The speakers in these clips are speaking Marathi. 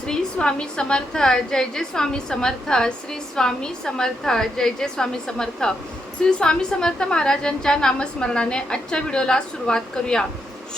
श्री स्वामी समर्थ जय जय स्वामी समर्थ श्री स्वामी समर्थ जय जय स्वामी समर्थ. श्री स्वामी समर्थ महाराजांच्या नामस्मरणाने आजच्या व्हिडिओला सुरुवात करूया.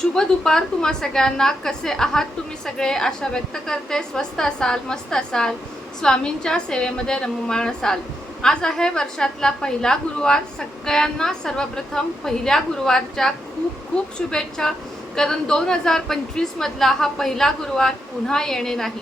शुभ दुपार तुम्हा सगळ्यांना. कसे आहात तुम्ही सगळे? आशा व्यक्त करते. स्वस्त असाल मस्त असाल. स्वामींच्या सेवेमध्ये रममाण असाल. आज आहे वर्षातला पहिला गुरुवार. सगळ्यांना सर्वप्रथम पहिल्या गुरुवारच्या खूप खूप शुभेच्छा. कारण दोन हजार पंचवीसमधला हा पहिला गुरुवार पुन्हा येणे नाही.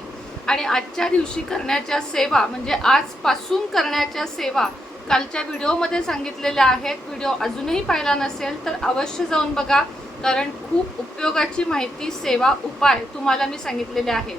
आणि आजच्या दिवशी करण्याच्या सेवा म्हणजे आजपासून करण्याच्या सेवा कालच्या व्हिडिओमध्ये सांगितलेल्या आहेत. व्हिडिओ अजूनही पाहिला नसेल तर अवश्य जाऊन बघा कारण खूप उपयोगाची माहिती सेवा उपाय तुम्हाला मी सांगितलेले आहेत.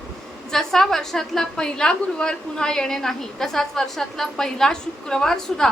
जसा वर्षातला पहिला गुरुवार पुन्हा येणे नाही तसाच वर्षातला पहिला शुक्रवार सुद्धा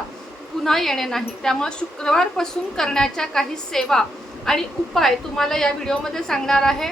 पुन्हा येणे नाही. त्यामुळे शुक्रवारपासून करण्याच्या काही सेवा आणि उपाय तुम्हाला या व्हिडिओमध्ये सांगणार आहे.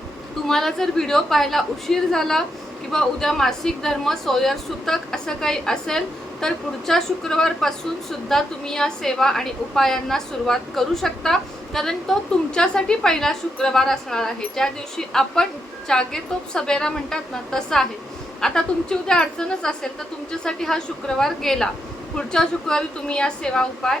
तुम्हाला जर व्हिडिओ पाहायला उशीर झाला किंवा उद्या मासिक धर्म सोयर सुतक असं काही असेल तर पुढच्या शुक्रवारपासून सुद्धा तुम्ही या सेवा आणि उपायांना सुरुवात करू शकता. कारण तो तुमच्यासाठी पहिला शुक्रवार असणार आहे. ज्या दिवशी आपण जागेतोप सबेरा म्हणतात ना तसं आहे. आता तुमची उद्या अडचणच असेल तर तुमच्यासाठी हा शुक्रवार गेला. पुढच्या शुक्रवारी तुम्ही या सेवा उपाय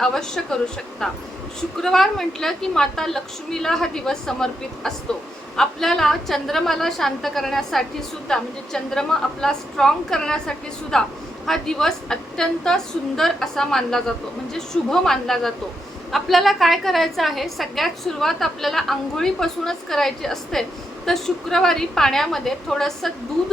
अवश्य करू शकता. शुक्रवार म्हटलं की माता लक्ष्मीला हा दिवस समर्पित असतो. आपल्याला चंद्रमाला शांत करण्यासाठी सुद्धा म्हणजे चंद्रमा आपला स्ट्रॉंग करण्यासाठी सुद्धा हा दिवस अत्यंत सुंदर असा मानला जातो म्हणजे शुभ मानला जातो. आपल्याला काय करायचं आहे? सगळ्यात सुरुवात आपल्याला आंघोळीपासूनच करायची असते. तर शुक्रवारी पाण्यामध्ये थोडंसं दूध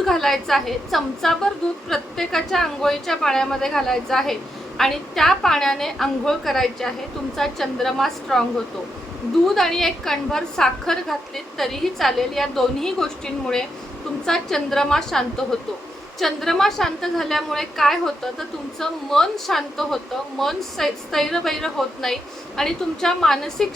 घालायचं आहे. चमचाभर दूध प्रत्येकाच्या आंघोळीच्या पाण्यामध्ये घालायचं आहे. आणि त्या पाण्याने आंघोळ करायची आहे. तुमचा चंद्रमा स्ट्रॉंग होतो. दूध आणि एक कणभर साखर घातली तरीही चालेल. या दोन्ही गोष्टींमुळे तुमचा चंद्रमा शांत होतो. चंद्रमा शांत झाल्यामुळे काय होतं? तर तुमचं मन शांत होतं. मन स्थैरबैर होत नाही आणि तुमच्या मानसिक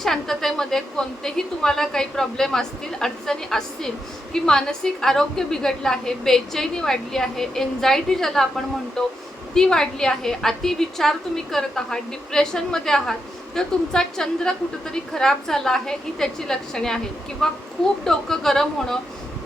शांततेमध्ये कोणतेही तुम्हाला काही प्रॉब्लेम असतील अडचणी असतील की मानसिक आरोग्य बिघडलं आहे बेचैनी वाढली आहे एन्झायटी ज्याला आपण म्हणतो ती वाढली आहे. अति विचार तुम्ही करत आहात डिप्रेशनमध्ये आहात. तर तुमचा चंद्र कुठंतरी खराब झाला आहे ही त्याची लक्षणे आहेत. किंवा खूप डोकं गरम होणं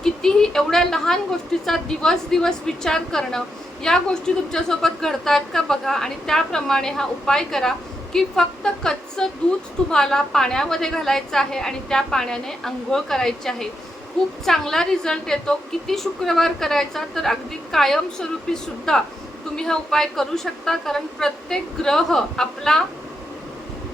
कितीही एवढ्या लहान गोष्टीचा दिवस दिवस विचार करणं या गोष्टी तुमच्यासोबत घडतात का बघा आणि त्याप्रमाणे हा उपाय करा की फक्त कच्चं दूध तुम्हाला पाण्यामध्ये घालायचं आहे आणि त्या पाण्याने आंघोळ करायची आहे. खूप चांगला रिझल्ट येतो. किती शुक्रवार करायचा तर अगदी कायमस्वरूपी सुद्धा तुम्ही हा उपाय करू शकता. कारण प्रत्येक ग्रह आपला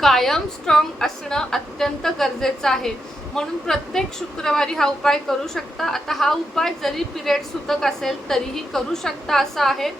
कायम स्ट्रॉंग असणं अत्यंत गरजेचं आहे. म्हणून प्रत्येक शुक्रवारी हा उपाय करू शकता. आता हा उपाय जरी पिरियड सुतक असेल तरीही करू शकता असा आहे.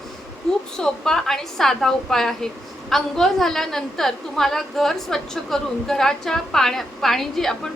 खूप सोपा आणि साधा उपाय आहे. आंघोळ झाल्यानंतर तुम्हाला घर स्वच्छ करून घराच्या पाण्या पाणी जी आपण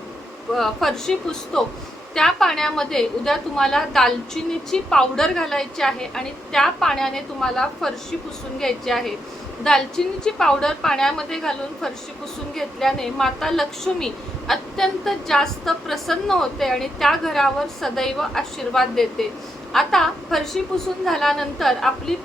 फरशी पुसतो त्या पाण्यामध्ये उद्या तुम्हाला दालचिनीची पावडर घालायची आहे आणि त्या पाण्याने तुम्हाला फरशी पुसून घ्यायची आहे. दालचिनीची पावडर पाण्यामध्ये घालून फरशी पुसून घेतल्याने माता लक्ष्मी अत्यंत जास्त प्रसन्न होते आणि त्या घरावर सदैव आशीर्वाद देते. आता फरशी पुसून झाल्यानंतर आपली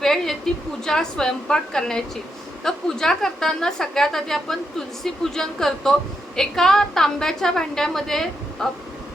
वेळ येते पूजा स्वयंपाक करण्याची. तर पूजा करताना सगळ्यात आधी आपण तुलसी पूजन करतो. एका तांब्याच्या भांड्यामध्ये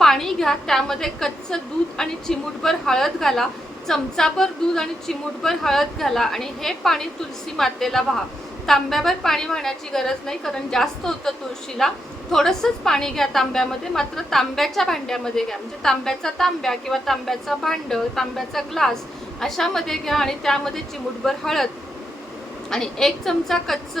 पाणी घ्या त्यामध्ये कच्चं दूध आणि चिमूटभर हळद घाला. चमचाभर दूध आणि चिमूटभर हळद घाला आणि हे पाणी तुलसी मातेला वाहा. तांब्याभर पाणी वाहण्याची गरज नाही कारण जास्त होतं तुळशीला. थोडंसंच पाणी घ्या तांब्यामध्ये मात्र तांब्याच्या भांड्यामध्ये घ्या. म्हणजे तांब्याचा तांब्या किंवा तांब्याचा भांड तांब्याचा ग्लास अशामध्ये घ्या आणि त्यामध्ये चिमूटभर हळद आणि एक चमचा कच्चं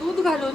दूध घालून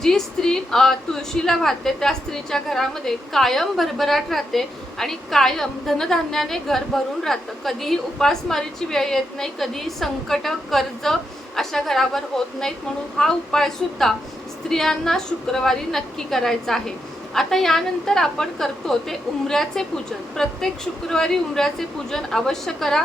जी स्त्री तुळशीला वाहते त्या स्त्रीच्या घरामध्ये कायम भरभराट राहते आणि कायम धनधान्याने घर भरून राहतं. कधीही उपासमारीची वेळ येत नाही कधीही संकट कर्ज अशा घरावर होत नाहीत म्हणून हा उपाय सुद्धा स्त्रियांना शुक्रवारी नक्की करायचा आहे. आता यानंतर आपण करतो ते उमऱ्याचे पूजन. प्रत्येक शुक्रवारी उमऱ्याचे पूजन अवश्य करा.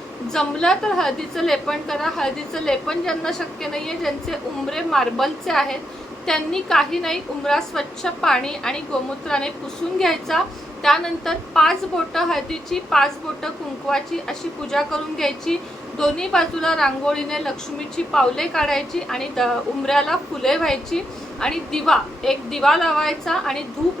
जमलं तर हळदीचं लेपन करा. हळदीचं लेपन ज्यांना शक्य नाही आहे ज्यांचे उमरे मार्बलचे आहेत त्यांनी काही नाही उमरा स्वच्छ पाणी आणि गोमूत्राने पुसून घ्यायचा. त्यानंतर पाच बोटं हळदीची पाच बोटं कुंकवाची अशी पूजा करून घ्यायची. दोन्ही बाजूला रांगोळीने लक्ष्मीची पावले काढायची आणि द उमऱ्याला फुले व्हायची. आणि दिवा एक दिवा लावायचा आणि धूप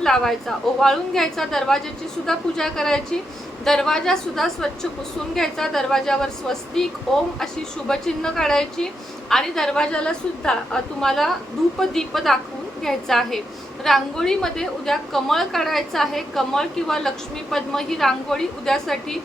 लावायचा. ओवाळून घ्यायचा दरवाजाची सुद्धा पूजा करायची. दरवाजा सुद्धा स्वच्छ पुसून घ्यायचा. दरवाजावर स्वस्तिक ओम अशी शुभचिन्ह काढायची आणि दरवाजाला सुद्धा तुम्हाला धूप दीप दाखवून घ्यायचा आहे. रांगोळीमध्ये उद्या कमळ काढायचं आहे. कमळ किंवा लक्ष्मी पद्म ही रांगोळी उद्यासाठी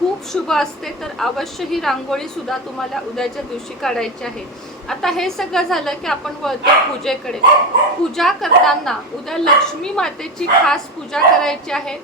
खूप शुभ असते. तर अवश्य ही रांगोळी सुद्धा तुम्हाला उद्याच्या दिवशी काढायची आहे. आता हे सगळं झालं की आपण वळतो पूजेकडे. पूजा करताना उद्या लक्ष्मी मातेची खास पूजा करायची आहे.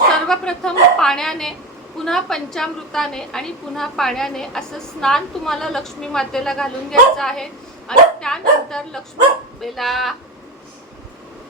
सर्वप्रथम पाण्याने पुन्हा पंचामृताने आणि पुन्हा पाण्याने असं स्नान तुम्हाला लक्ष्मी मातेला घालून घ्यायचं आहे. आणि त्यानंतर लक्ष्मी बेला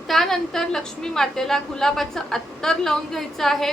त्यानंतर लक्ष्मी मातेला गुलाबाचं अत्तर लावून घ्यायचं आहे.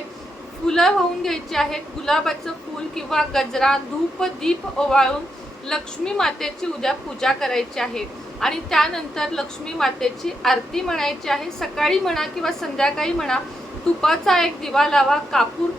फुलं वाहून घ्यायची आहेत. गुलाबाचं फूल किंवा गजरा धूप दीप ओवाळून लक्ष्मी मातेची उद्या पूजा करायची आहे. आणि त्यानंतर लक्ष्मी मातेची आरती म्हणायची आहे. सकाळी म्हणा किंवा संध्याकाळी म्हणा तुपाचा एक दिवा लावा कापूर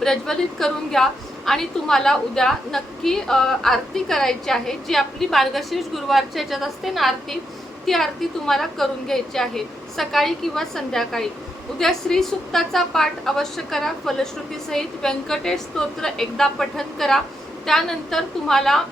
प्रज्वलित करून घ्या आणि तुम्हाला उद्या नक्की आरती करायची आहे. जी आपली मार्गशीर्ष गुरुवारच्या ह्याच्यात असते ना आरती ती आरती तुम्हाला करून घ्यायची आहे सकाळी किंवा संध्याकाळी. उद्या श्री सुक्ताचा पाठ अवश्य करा फलश्रुतीसहित व्यंकटेश स्तोत्र एकदा पठन करा. त्यानंतर तुम्हाला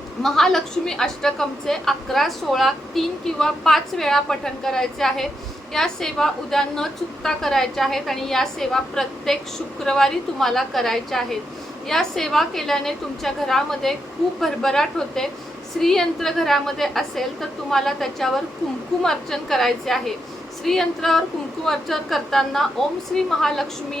महालक्ष्मी अष्टकमचे अकरा सोळा तीन किंवा पाच वेळा पठन करायचे आहे. या सेवा उद्या न चुकता करायच्या आहेत आणि या सेवा प्रत्येक शुक्रवारी तुम्हाला करायच्या आहेत. या सेवा केल्याने तुमच्या घरामध्ये खूप भरभराट होते. श्रीयंत्र घरामध्ये असेल तर तुम्हाला त्याच्यावर कुमकुम अर्चन करायचे आहे. श्रीयंत्रावर कुंकुम अर्चन करताना ओम श्री महालक्ष्मी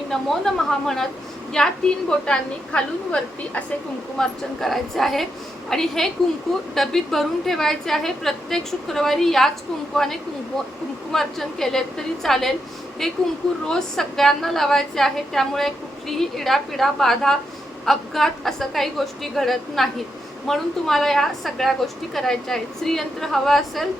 नमो नमः म्हणत या तीन बोटांनी खालून वरती असे कुंकुमार्चन करायचे आहे. आणि हे कुंकू डबीत भरून ठेवायचे आहे. प्रत्येक शुक्रवारी याच कुंकवाने कुंकू कुंकुमार्चन केले तरी चालेल. हे कुंकू रोज सगळ्यांना लावायचे आहे. त्यामुळे कुठलीही इडापिडा बाधा अपघात असं काही गोष्टी घडत नाहीत. म्हणून तुम्हाला या सगळ्या गोष्टी करायच्या आहेत. श्रीयंत्र हवा असेल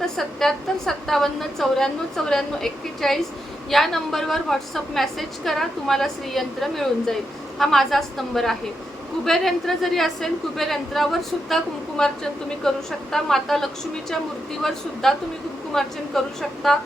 तर सत्याहत्तर सत्तावन्न चौऱ्याण्णव चौऱ्याण्णव एक्केचाळीस या नंबरवर व्हॉट्सअप मेसेज करा तुम्हाला श्रीयंत्र मिळून जाईल. हा माझाच नंबर आहे. कुबेर यंत्र जरी असेल कुबेर यंत्रावर सुद्धा कुंकुमार्चन तुम्ही करू शकता. माता लक्ष्मीच्या मूर्तीवर सुद्धा तुम्ही कुंकुमार्चन करू शकता.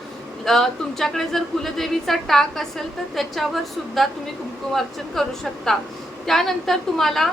तुमच्याकडे जर कुलदेवीचा टाक असेल तर त्याच्यावर सुद्धा तुम्ही कुंकुमार्चन करू शकता. त्यानंतर तुम्हाला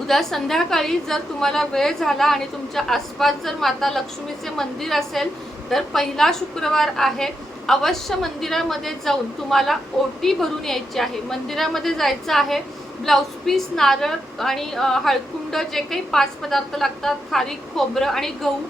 उद्या संध्याकाळी जर तुम्हाला वेळ झाला आणि तुमच्या आसपास जर माता लक्ष्मीचे मंदिर असेल तर पहिला शुक्रवार आहे. अवश्य मंदिरामध्ये जाऊन तुम्हाला ओटी भरून यायची आहे. मंदिरामध्ये जायचं आहे. ब्लाऊज पीस नारळ आणि हळकुंड जे काही पाच पदार्थ लागतात खारी खोबरं आणि गहू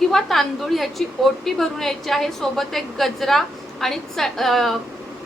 किंवा तांदूळ ह्याची ओटी भरून यायची आहे. सोबत एक गजरा आणि च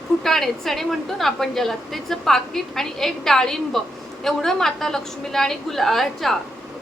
फुटाणे चणे म्हणतो ना आपण ज्याला त्याचं पाकिट आणि एक डाळिंब एवढं माता लक्ष्मीला आणि गुलाच्या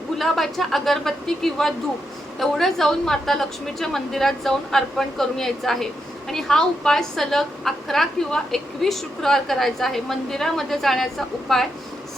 गुलाबाच्या अगरबत्ती किंवा धूप एवढं जाऊन माता लक्ष्मीच्या मंदिरात जाऊन अर्पण करून यायचं आहे. आणि हा उपाय सलग अकरा किंवा एकवीस शुक्रवार करायचा आहे. मंदिरामध्ये जाण्याचा उपाय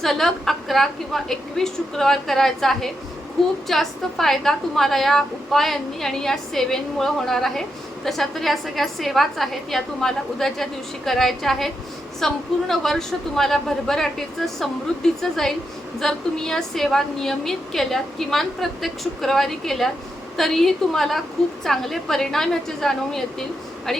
सलग अकरा किंवा एकवीस शुक्रवार करायचा आहे. खूप जास्त फायदा तुम्हाला या उपायांनी आणि या सेवेंमुळे होणार आहे. तशा तर या सगळ्या सेवाच आहेत या तुम्हाला उद्याच्या दिवशी करायच्या आहेत. संपूर्ण वर्ष तुम्हाला भरभराटीचं समृद्धीचं जाईल. जर तुम्ही या सेवा नियमित केल्यात किमान प्रत्येक शुक्रवारी केल्यात तरीही तुम्हाला खूप चांगले परिणाम ह्याचे जाणवून येतील आणि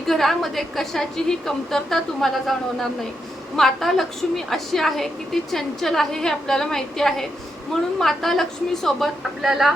घरामध्ये कशाचीही कमतरता तुम्हाला जाणवणार नाही. माता लक्ष्मी अशी आहे की ती चंचल आहे हे आपल्याला माहिती आहे. म्हणून माता लक्ष्मीसोबत आपल्याला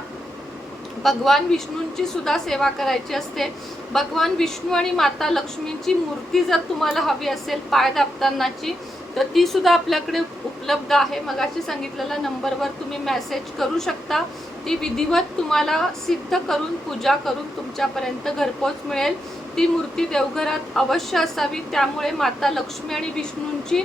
भगवान विष्णूंची सुद्धा सेवा करायची असते. भगवान विष्णू आणि माता लक्ष्मींची मूर्ती जर तुम्हाला हवी असेल पाय दाबतानाची तर ती सुद्धा आपल्याकडे उपलब्ध आहे. मगाशी सांगितलेल्या नंबरवर तुम्ही मेसेज करू शकता. ती विधिवत तुम्हाला सिद्ध करून पूजा करून तुमच्यापर्यंत घरपोच मिळेल. ती मूर्ती देवघरात अवश्य असावी. त्यामुळे माता लक्ष्मी आणि विष्णूंची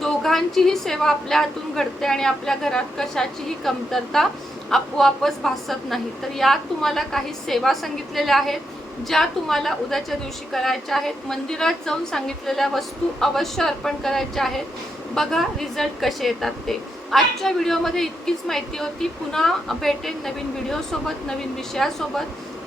दोघांचीही सेवा आपल्या हातून घडते आणि आपल्या घरात कशाचीही कमतरता आपोआपच भासत नाही. तर यात तुम्हाला काही सेवा सांगितलेल्या आहेत ज्या तुम्हाला उद्याच्या दिवशी करायच्या आहेत. मंदिरात जाऊन सांगितलेल्या वस्तू अवश्य अर्पण करायच्या आहेत. बघा रिझल्ट कसे येतात ते. आजच्या व्हिडिओमध्ये इतकीच माहिती होती. पुन्हा भेटेन नवीन व्हिडिओसोबत नवीन विषयासोबत.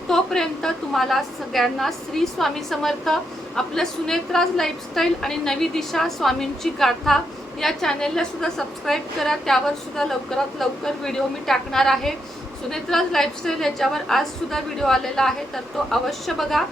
तोपर्यंत तुम्हाला सगळ्यांना श्री स्वामी समर्थ. आपलं सुनेत्राज लाईफस्टाईल आणि नवी दिशा स्वामींची गाथा या चॅनेलला सुद्धा सबस्क्राईब करा. त्यावर सुद्धा लवकरात लवकर व्हिडिओ मी टाकणार आहे. सुनेत्राज लाईफस्टाईल याच्यावर आज सुद्धा व्हिडिओ आलेला आहे. तर तो अवश्य बघा.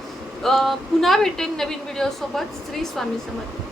पुन्हा भेटेन नवीन व्हिडिओसोबत श्री स्वामी समर्थ.